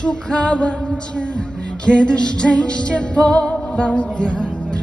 Szukałem cię, kiedy szczęście porwał wiatr,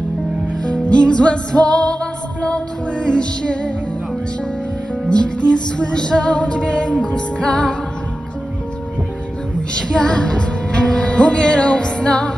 nim złe słowa splotły się. Nikt nie słyszał dźwięku skarg. Mój świat umierał w snach,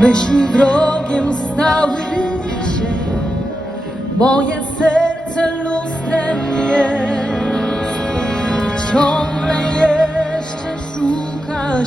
myśli wrogiem stały się. Moje serce lustrem jest,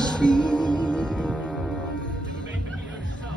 świt,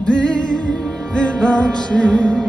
by wybaczyć.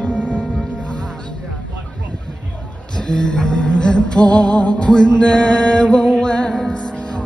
Tyle popłynęło łez,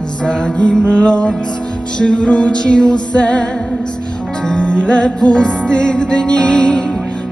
zanim los przywrócił sens. Tyle pustych dni,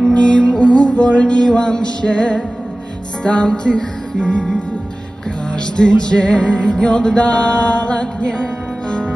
nim uwolniłam się z tamtych chwil. Każdy dzień oddala gniew,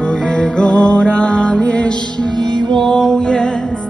bo jego ramię siłą jest.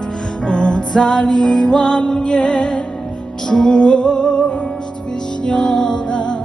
Ocaliła mnie czułość wyśniona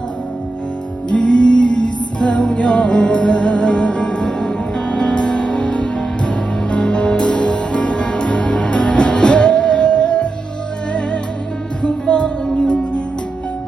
i spełniona.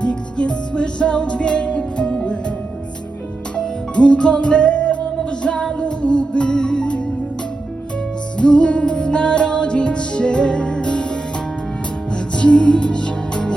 Nikt nie słyszał dźwięku łez. Utonęłam w żalu, znów narodzić się. A dziś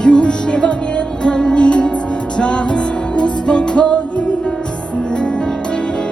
już nie pamiętam nic, czas uspokoić sny.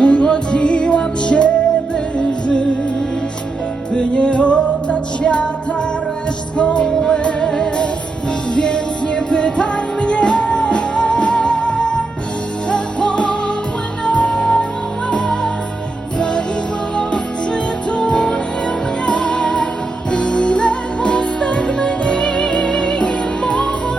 Urodziłam się, by żyć, by nie oddać świata resztką łez.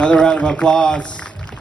Another round of applause.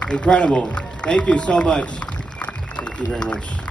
Incredible. Thank you so much. Thank you very much.